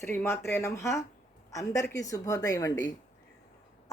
శ్రీమాత్రే నమ. అందరికీ శుభోదయం అండి.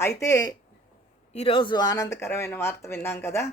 అయితే ఈరోజు ఆనందకరమైన వార్త విన్నాం కదా?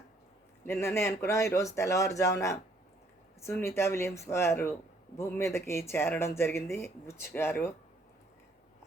నిన్ననే అనుకున్నాం ఈరోజు తెల్లవారుజామున సునీత విలియమ్స్ గారు భూమి మీదకి చేరడం జరిగింది బుచ్ గారు.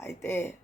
అయితే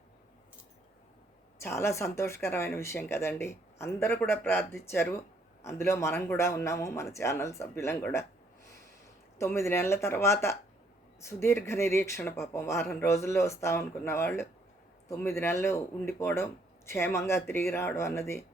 చాలా సంతోషకరమైన విషయం కదండి. అందరూ కూడా ప్రార్థించారు. అందులో మనం కూడా ఉన్నాము మన ఛానల్ సభ్యులం కూడా. తొమ్మిది నెలల తర్వాత సుదీర్ఘ నిరీక్షణ పాపం. వారం రోజుల్లో వస్తామనుకున్న వాళ్ళు తొమ్మిది నెలలు ఉండిపోవడం క్షేమంగా తిరిగి రావడం అన్నది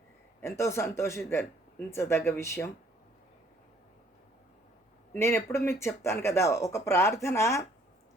ఎంతో సంతోషించదగ్గ విషయం. నేను ఎప్పుడు మీకు చెప్తాను కదా ఒక ప్రార్థన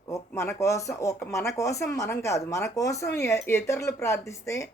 ఒక- మన కోసం ఒక మన కోసం మనం కాదు మన కోసం ఇతరులు ప్రార్థిస్తే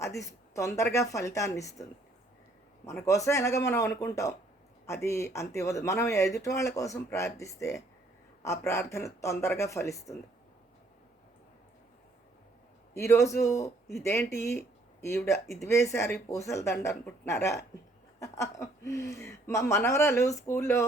అది తొందరగా ఫలితాన్ని ఇస్తుంది. మన కోసం ఎలాగ మనం అనుకుంటాం అది అంత ఇవ్వదు. మనం ఎదుటి వాళ్ళ కోసం ప్రార్థిస్తే ఆ ప్రార్థన తొందరగా ఫలిస్తుంది. ఈరోజు ఇదేంటి? ఈవిడ ఇది పూసల దండ అనుకుంటున్నారా? మా మనవరాలు స్కూల్లో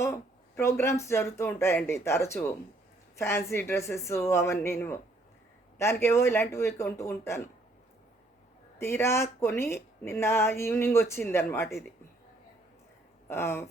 ప్రోగ్రామ్స్ జరుగుతూ ఉంటాయండి తరచూ. ఫ్యాన్సీ డ్రెస్సెస్ అవన్నీ దానికేవో ఇలాంటివి కొంటూ ఉంటాను. తీరా కొని నిన్న ఈవినింగ్ వచ్చింది అనమాట ఇది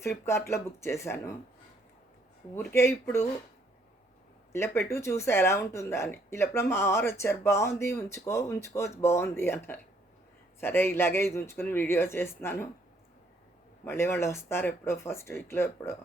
ఫ్లిప్కార్ట్లో బుక్ చేశాను. ఊరికే ఇప్పుడు ఇలా పెట్టు చూసా ఎలా ఉంటుందా అని. ఇలా మా వారు వచ్చారు బాగుంది ఉంచుకో ఉంచుకో బాగుంది అన్నారు. సరే ఇలాగే ఇది ఉంచుకుని వీడియో చేస్తున్నాను. మళ్ళీ వాళ్ళు వస్తారు ఎప్పుడో ఫస్ట్ వీక్లో ఎప్పుడో.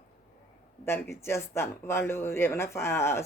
దానికి ఇచ్చేస్తాను. వాళ్ళు ఏమైనా ఫా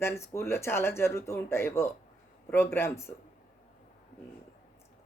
దాని స్కూల్లో చాలా జరుగుతూ ఉంటాయి ఏవో ప్రోగ్రామ్స్.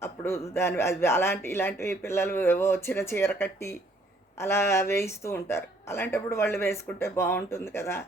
అప్పుడు దాని అది అలాంటి ఇలాంటివి పిల్లలు ఏవో చిన్న చీర కట్టి అలా వేయిస్తూ ఉంటారు. అలాంటప్పుడు వాళ్ళు వేసుకుంటే బాగుంటుంది కదా.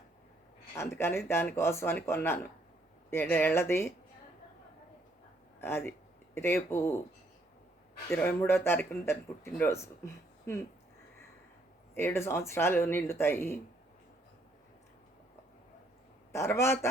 అందుకని దానికోసం అని కొన్నాను ఏడేళ్ళది అది రేపు ఇరవై మూడో తారీఖున దాని పుట్టినరోజు. ఏడు సంవత్సరాలు నిండుతాయి. తర్వాత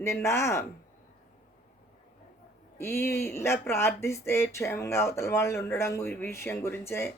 నిన్న ఈ ఇలా ప్రార్థిస్తే క్షేమంగా అవతల వాళ్ళు ఉండడం ఈ విషయం గురించే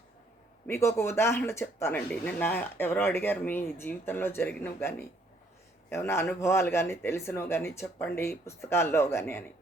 మీకు ఒక ఉదాహరణ చెప్తానండి. నిన్న ఎవరో అడిగారు మీ జీవితంలో జరిగినవి కానీ. ఏమైనా అనుభవాలు కానీ తెలిసినవి కానీ చెప్పండి పుస్తకాల్లో కానీ అని.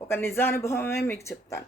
ఒక నిజానుభవమే మీకు చెప్తాను.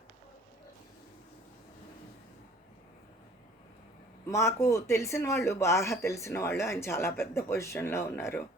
మాకు తెలిసిన వాళ్ళు బాగా తెలిసిన వాళ్ళు ఆయన చాలా పెద్ద పొజిషన్లో ఉన్నారు.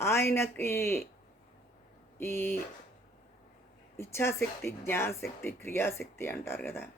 ఆయనకి ఈ ఇచ్ఛాశక్తి జ్ఞానశక్తి క్రియాశక్తి అంటారు కదా.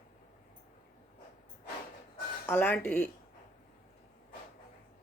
అలాంటి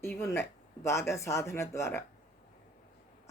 ఇవి ఉన్నాయి. బాగా సాధన ద్వారా.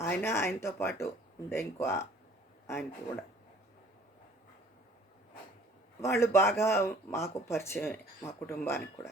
ఆయన ఆయనతో పాటు ఉండే ఇంకో ఆయనకి కూడా. వాళ్ళు బాగా మాకు పరిచయం మా కుటుంబానికి కూడా.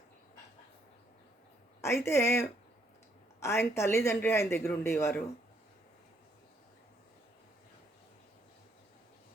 అయితే ఆయన తల్లిదండ్రి ఆయన దగ్గర ఉండేవారు.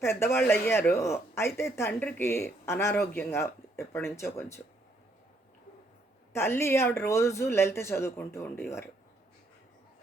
పెద్దవాళ్ళు అయ్యారు. అయితే తండ్రికి అనారోగ్యంగా ఎప్పటి నుంచో కొంచెం. తల్లి ఆవిడ రోజు లలిత చదువుకుంటూ ఉండేవారు.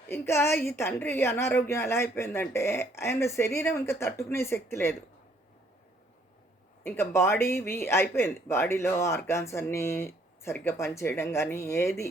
ఇంకా ఈ తండ్రి అనారోగ్యం ఎలా అయిపోయిందంటే ఆయన శరీరం ఇంకా తట్టుకునే శక్తి లేదు. ఇంకా బాడీ వీ అయిపోయింది. బాడీలో ఆర్గాన్స్ అన్నీ సరిగ్గా పనిచేయడం కానీ ఏది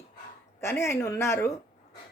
కానీ ఆయన ఉన్నారు.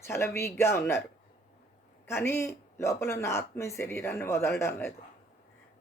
చాలా వీక్గా ఉన్నారు. కానీ లోపల ఉన్న ఆత్మీయ శరీరాన్ని వదలడం లేదు.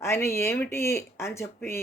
ఆయన ఏమిటి అని చెప్పి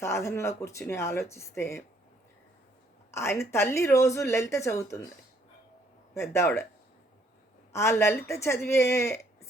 సాధనలో కూర్చుని ఆలోచిస్తే ఆయన తల్లి రోజు లలిత చదువుతుంది పెద్ద ఆవిడ ఆ లలిత చదివే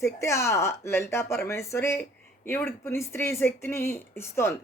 శక్తి ఆ లలితా పరమేశ్వరి ఈవిడికి పునిస్త్రీ శక్తిని ఇస్తోంది.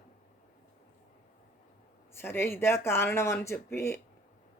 సరే ఇదే కారణం అని చెప్పి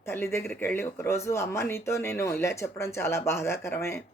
తల్లి దగ్గరికి వెళ్ళి ఒకరోజు అమ్మ నీతో నేను ఇలా చెప్పడం చాలా బాధాకరమే.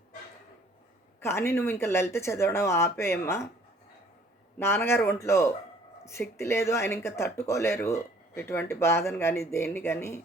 కానీ నువ్వు ఇంకా లలిత చదవడం ఆపేయమ్మా. నాన్నగారు ఒంట్లో శక్తి లేదు ఆయన ఇంకా తట్టుకోలేరు. ఎటువంటి బాధను కానీ దేన్ని కానీ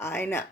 ఆయన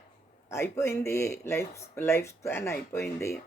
అయిపోయింది. లైఫ్ లైఫ్ స్పాన్ అయిపోయింది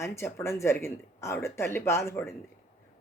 అని చెప్పడం జరిగింది. ఆవిడ తల్లి బాధపడింది.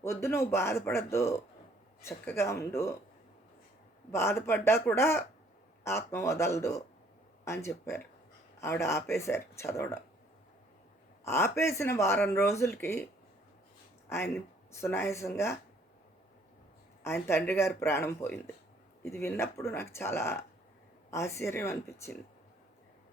వద్దు నువ్వు బాధపడద్దు చక్కగా ఉండు. బాధపడ్డా కూడా ఆత్మ వదలదు అని చెప్పారు. ఆవిడ ఆపేశారు చదవడం. ఆపేసిన వారం రోజులకి ఆయన సునాయాసంగా ఆయన తండ్రి గారి ప్రాణం పోయింది. ఇది విన్నప్పుడు నాకు చాలా ఆశ్చర్యం అనిపించింది.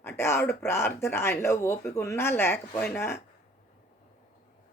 అంటే ఆవిడ ప్రార్థన ఆయనలో ఓపిక ఉన్నా లేకపోయినా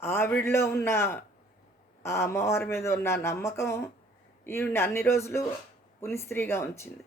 ఆవిడలో ఉన్న ఆ అమ్మవారి మీద ఉన్న నమ్మకం ఈవిడ్ని అన్ని రోజులు పునిస్త్రీగా ఉంచింది.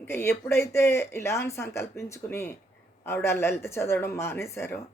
ఇంకా ఎప్పుడైతే ఇలా అని సంకల్పించుకుని ఆవిడ లలిత చదవడం మానేశారో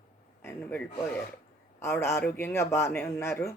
ఆయన వెళ్ళిపోయారు. ఆవిడ ఆరోగ్యంగా బాగానే ఉన్నారు.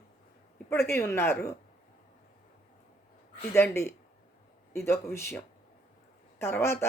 ఇప్పటికీ ఉన్నారు. ఇదండి. ఇదొక విషయం. తర్వాత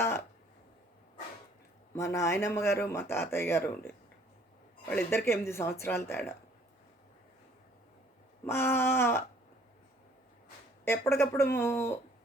మా నాయనమ్మ గారు మా తాతయ్య గారు ఉండే. వాళ్ళిద్దరికి ఎనిమిది సంవత్సరాల తేడా. మా ఎప్పటికప్పుడు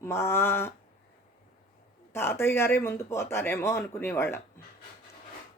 మా తాతయ్య గారే ముందు పోతారేమో అనుకునేవాళ్ళం.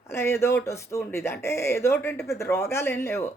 అలా ఏదో ఒకటి వస్తూ ఉండేది. అంటే ఏదో ఒకటి అంటే పెద్ద రోగాలు ఏం లేవు.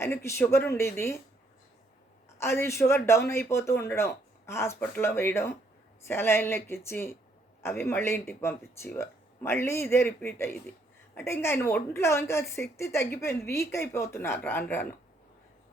ఆయనకి షుగర్ ఉండేది. అది షుగర్ డౌన్ అయిపోతూ ఉండడం. హాస్పిటల్లో వేయడం సెలైన్లు ఎక్కించి అవి మళ్ళీ ఇంటికి పంపించేవారు మళ్ళీ ఇదే రిపీట్ అయ్యింది. అంటే ఇంకా ఆయన ఒంట్లో ఇంకా శక్తి తగ్గిపోయింది వీక్ అయిపోతున్నారు రాను రాను.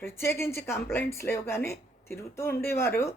ప్రత్యేకించి కంప్లైంట్స్ లేవు కానీ తిరుగుతూ ఉండేవారు.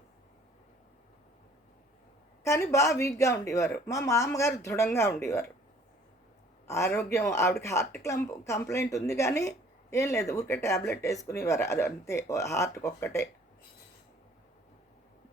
కానీ బాగా వీక్గా ఉండేవారు. మా మామగారు దృఢంగా ఉండేవారు. ఆరోగ్యం ఆవిడకి హార్ట్ క్లంప్ కంప్లైంట్ ఉంది కానీ ఏం లేదు ఊరికే ట్యాబ్లెట్ వేసుకునేవారు. అది అంతే హార్ట్కి ఒక్కటే.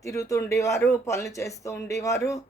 తిరుగుతూ ఉండేవారు పనులు చేస్తూ ఉండేవారు.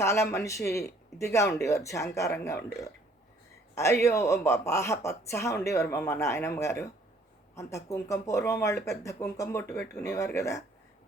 చాలా మనిషి ఇదిగా ఉండేవారు జాంకారంగా ఉండేవారు. అయ్యో బా- బాగా పచ్చగా ఉండేవారు మా నాయనమ్మ గారు. అంత కుంకుమ పూర్వం వాళ్ళు పెద్ద కుంకుమ బొట్టు పెట్టుకునేవారు కదా.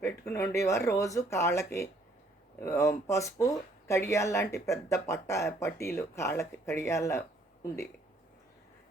పెట్టుకుని ఉండేవారు. రోజు కాళ్ళకి పసుపు కడియాల లాంటి పెద్ద పట్ట పట్టీలు కాళ్ళకి కడియాల ఉండేవి.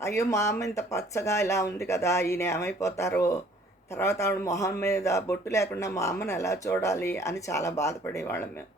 అయ్యో మా అమ్మ ఇంత పచ్చగా ఇలా ఉంది కదా ఈయన ఏమైపోతారో తర్వాత ఆవిడ మొహం మీద బొట్టు లేకుండా మా అమ్మను ఎలా చూడాలి అని చాలా బాధపడేవాళ్ళం మేము.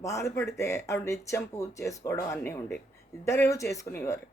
బాధపడితే ఆవిడ నిత్యం పూజ చేసుకోవడం అన్నీ ఉండేవి ఇద్దరూ చేసుకునేవారు.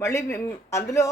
మళ్ళీ మేము అందులో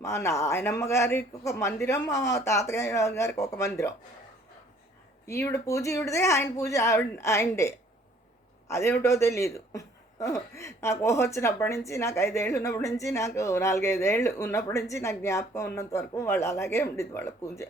మా నాయనమ్మ గారికి ఒక మందిరం మా తాతగారి గారికి ఒక మందిరం. ఈవిడ పూజ ఈవిడదే ఆయన పూజ ఆవిడ ఆయనదే. అదేమిటో తెలియదు నాకు ఊహ వచ్చినప్పటి నుంచి నాకు ఐదేళ్ళు ఉన్నప్పటి నుంచి నాకు నాలుగైదేళ్ళు ఉన్నప్పటి నుంచి నాకు జ్ఞాపకం ఉన్నంత వరకు వాళ్ళు అలాగే ఉండేది వాళ్ళ పూజ.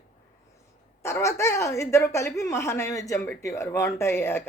తర్వాత ఇద్దరు కలిపి మహానైవేద్యం పెట్టేవారు వంట అయ్యాక.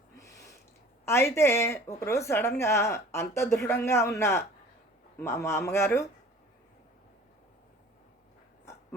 అయితే ఒకరోజు సడన్గా అంత దృఢంగా ఉన్న మా మామగారు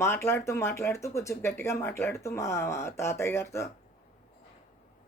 మాట్లాడుతూ మాట్లాడుతూ కొంచెం గట్టిగా మాట్లాడుతూ మా తాతయ్య గారితో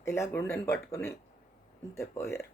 ఇలా గుండెని పట్టుకుని అంతే పోయారు.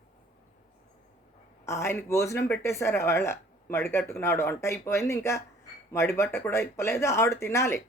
ఆయనకి భోజనం పెట్టేశారు వాళ్ళ మడి కట్టుకున్నాడు వంట అయిపోయింది. ఇంకా మడి బట్ట కూడా ఇప్పలేదు ఆవిడ తినాలి.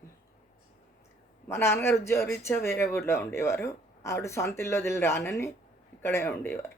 మా నాన్నగారు ఉద్యోగరీత్యా వేరే ఊళ్ళో ఉండేవారు. ఆవిడ సొంత ఇల్లు వదిలి రానని ఇక్కడే ఉండేవారు.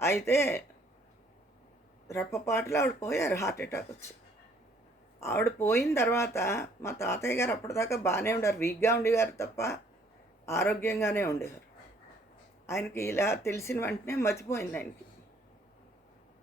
అయితే రెప్పపాటులో ఆవిడ పోయారు హార్ట్ అటాక్ వచ్చి. ఆవిడ పోయిన తర్వాత మా తాతయ్య గారు అప్పటిదాకా బాగానే ఉండేవారు. వీక్గా ఉండేవారు తప్ప ఆరోగ్యంగానే ఉండేవారు. ఆయనకి ఇలా తెలిసిన వెంటనే మతిపోయింది ఆయనకి.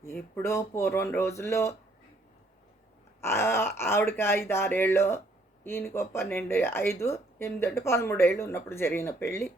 ఎప్పుడో పూర్వం రోజుల్లో ఆవిడకి ఐదు ఆరేళ్ళు ఈయనకు పన్నెండు ఐదు ఎనిమిది అంటే పదమూడేళ్ళు ఉన్నప్పుడు జరిగిన పెళ్ళి.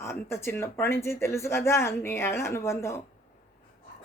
అంత చిన్నప్పటి నుంచి తెలుసు కదా అన్ని ఏళ్ళ అనుబంధం.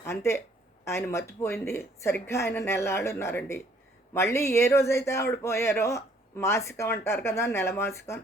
అంతే ఆయన మర్చిపోయింది. సరిగ్గా ఆయన నెలాళ్ళు ఉన్నారండి. మళ్ళీ ఏ రోజైతే ఆవిడ పోయారో మాసికం అంటారు కదా నెల మాసికం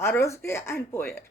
ఆ రోజుకి ఆయన పోయారు.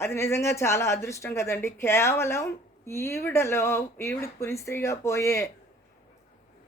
అది నిజంగా చాలా అదృష్టం కదండి. కేవలం ఈవిడలో ఈవిడ పునిస్త్రీగా పోయే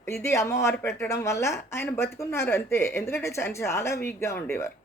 ఇది అమ్మవారు పెట్టడం వల్ల ఆయన బతుకున్నారు అంతే. ఎందుకంటే ఆయన చాలా వీక్గా ఉండేవారు.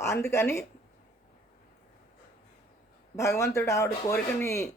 అందుకని భగవంతుడు ఆవిడ కోరికని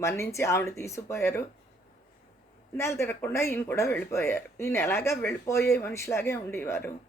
మన్నించి ఆవిడ తీసుకుపోయారు. నెల తిరగకుండా ఈయన కూడా వెళ్ళిపోయారు. ఈయన ఎలాగా వెళ్ళిపోయే మనిషిలాగే ఉండేవారు.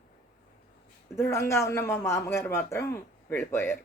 దృఢంగా ఉన్న మా మామగారు మాత్రం వెళ్ళిపోయారు.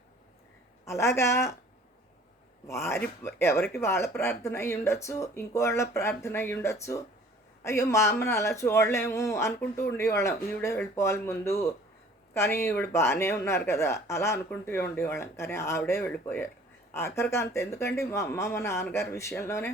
అలాగా వారి ఎవరికి వాళ్ళ ప్రార్థన అయి ఉండొచ్చు ఇంకోళ్ళ ప్రార్థన అయి ఉండొచ్చు. అయ్యో మా అమ్మని అలా చూడలేము అనుకుంటూ ఉండేవాళ్ళం ఈవిడే వెళ్ళిపోవాలి ముందు. కానీ ఈవిడ బాగానే ఉన్నారు కదా అలా అనుకుంటూ ఉండేవాళ్ళం. కానీ ఆవిడే వెళ్ళిపోయారు. ఆఖరికి అంత ఎందుకండి మా అమ్మ మా నాన్నగారి విషయంలోనే?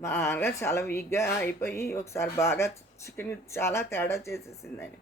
మా నాన్నగారు చాలా వీక్గా అయిపోయి ఒకసారి బాగా చికెన్ చాలా తేడా చేసేసింది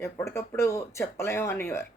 ఎప్పటికప్పుడు చెప్పలేము అనేవారు.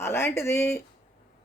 అలాంటిది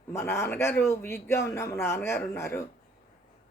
మా నాన్నగారు వీక్గా ఉన్న మా నాన్నగారు ఉన్నారు.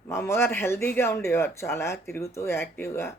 మా అమ్మగారు హెల్తీగా ఉండేవారు చాలా తిరుగుతూ యాక్టివ్గా.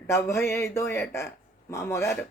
డెబ్భై ఐదో ఏట మా అమ్మగారు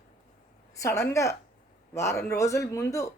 సడన్గా వారం రోజుల ముందు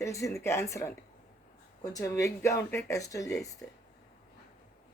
తెలిసింది క్యాన్సర్ అని. కొంచెం వీక్గా ఉంటే టెస్టులు చేస్తే.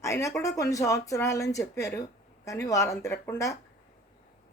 అయినా కూడా కొన్ని సంవత్సరాలని చెప్పారు కానీ వారం తిరగకుండా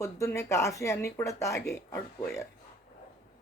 పొద్దున్నే కాఫీ అన్నీ కూడా తాగి ఆడిపోయారు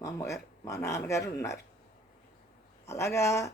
మా అమ్మగారు మా నాన్నగారు ఉన్నారు. అలాగా.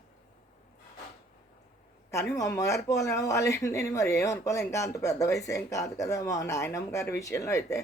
కానీ మా అమ్మగారు పోలే వాళ్ళే నేను మరి ఏమనుకోలే ఇంకా అంత పెద్ద వయసు ఏం కాదు కదా. మా నాయనమ్మ గారి విషయంలో అయితే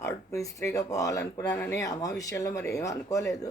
ఆవిడ మిస్త్రీగా పోవాలనుకున్నానని అమ్మ విషయంలో మరి ఏం అనుకోలేదు.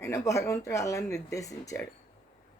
అయినా భగవంతుడు అలా నిర్దేశించాడు.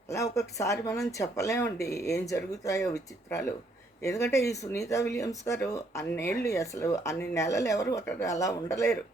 అలా ఒక్కొక్కసారి మనం చెప్పలేమండి. ఏం జరుగుతాయో విచిత్రాలు. ఎందుకంటే ఈ సునీత విలియమ్స్ గారు అన్నేళ్ళు అసలు అన్ని నెలలు ఎవరు అక్కడ అలా ఉండలేరు.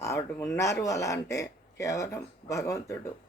ఆవిడ ఉన్నారు అలా అంటే కేవలం భగవంతుడు.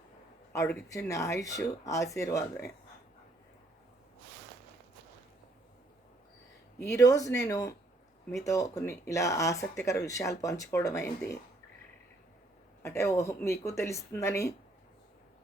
ఆవిడకి ఇచ్చిన ఆయుష్ ఆశీర్వాదమే. ఈరోజు నేను మీతో కొన్ని ఇలా ఆసక్తికర విషయాలు పంచుకోవడం అయింది. అంటే ఓహో మీకు తెలుస్తుందని.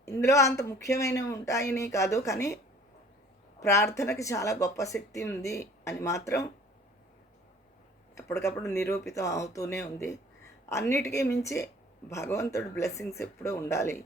ఇందులో అంత ముఖ్యమైనవి ఉంటాయని కాదు కానీ ప్రార్థనకి చాలా గొప్ప శక్తి ఉంది అని మాత్రం ఎప్పటికప్పుడు నిరూపితం అవుతూనే ఉంది. అన్నిటికీ మించి భగవంతుడు బ్లెస్సింగ్స్ ఎప్పుడూ ఉండాలి.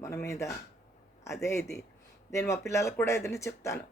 మన మీద. అదే ఇది. నేను మా పిల్లలకు కూడా ఏదైనా చెప్తాను.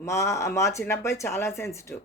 మా మా చిన్నబ్బాయి చాలా సెన్సిటివ్.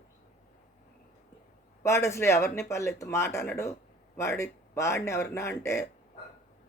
వాడు అసలు ఎవరిని పల్లెత్తు మాట అనడు. వాడి వాడిని ఎవరినా అంటే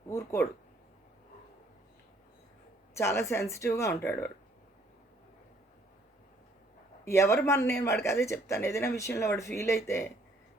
ఊరుకోడు. చాలా సెన్సిటివ్గా ఉంటాడు వాడు. ఎవరు మన నేను వాడికి అదే చెప్తాను. ఏదైనా విషయంలో వాడు ఫీల్ అయితే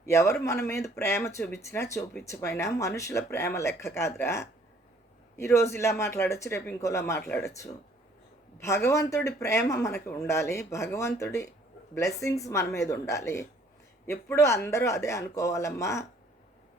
ఎవరు మన మీద ప్రేమ చూపించినా చూపించపోయినా మనుషుల ప్రేమ లెక్క కాదురా. ఈరోజు ఇలా మాట్లాడచ్చు రేపు ఇంకోలా మాట్లాడచ్చు. భగవంతుడి ప్రేమ మనకు ఉండాలి. భగవంతుడి బ్లెస్సింగ్స్ మన మీద ఉండాలి. ఎప్పుడూ అందరూ అదే అనుకోవాలమ్మా.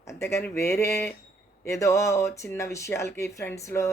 అంతేగాని వేరే ఏదో చిన్న విషయాలకి ఫ్రెండ్స్లో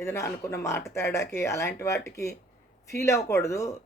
ఏదైనా అనుకున్న మాట తేడాకి అలాంటి వాటికి ఫీల్ అవ్వకూడదు.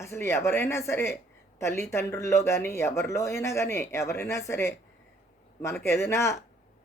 అసలు ఎవరైనా సరే తల్లిదండ్రుల్లో కానీ ఎవరిలో అయినా కానీ ఎవరైనా సరే మనకేదైనా ఏదైనా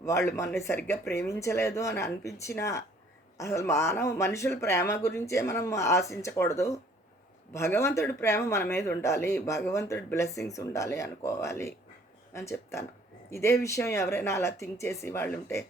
వాళ్ళు మనల్ని సరిగ్గా ప్రేమించలేదు అని అనిపించినా అసలు మానవ మనుషుల ప్రేమ గురించే మనం ఆశించకూడదు. భగవంతుడి ప్రేమ మన మీద ఉండాలి. భగవంతుడి బ్లెస్సింగ్స్ ఉండాలి అనుకోవాలి అని చెప్తాను. ఇదే విషయం ఎవరైనా అలా థింక్ చేసి వాళ్ళు ఉంటే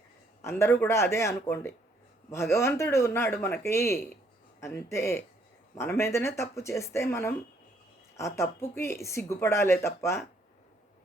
అందరూ కూడా అదే అనుకోండి. భగవంతుడు ఉన్నాడు మనకి. అంతే. మన మీదనే తప్పు చేస్తే మనం ఆ తప్పుకి సిగ్గుపడాలే తప్ప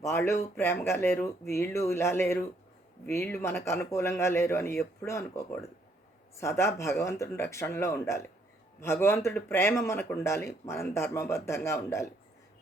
వాళ్ళు ప్రేమగా లేరు వీళ్ళు ఇలా లేరు వీళ్ళు మనకు అనుకూలంగా లేరు అని ఎప్పుడూ అనుకోకూడదు. సదా భగవంతుడి రక్షణలో ఉండాలి. భగవంతుడి ప్రేమ మనకు ఉండాలి. మనం ధర్మబద్ధంగా ఉండాలి.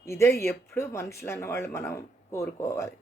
ఇదే ఎప్పుడు మనుషులు అన్నవాళ్ళు మనం కోరుకోవాలి.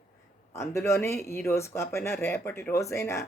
అందులోనే ఈ రోజు కాకపోయినా రేపటి రోజైనా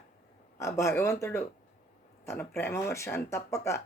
ఆ భగవంతుడు తన ప్రేమ వర్షాన్ని తప్పక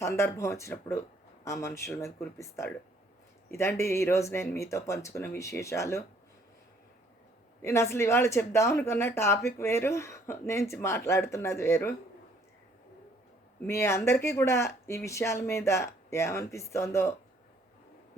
సందర్భం వచ్చినప్పుడు ఆ మనుషుల మీద కురిపిస్తాడు. ఇదండి ఈరోజు నేను మీతో పంచుకున్న విశేషాలు. నేను అసలు ఇవాళ చెప్దాం అనుకున్న టాపిక్ వేరు నేను మాట్లాడుతున్నది వేరు. మీ అందరికీ కూడా ఈ విషయాల మీద ఏమనిపిస్తోందో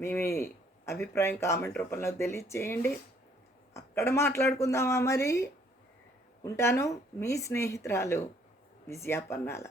మీ అభిప్రాయం కామెంట్ రూపంలో తెలియచేయండి. అక్కడ మాట్లాడుకుందామా మరి? ఉంటాను మీ స్నేహితురాలు విజయాపన్నాల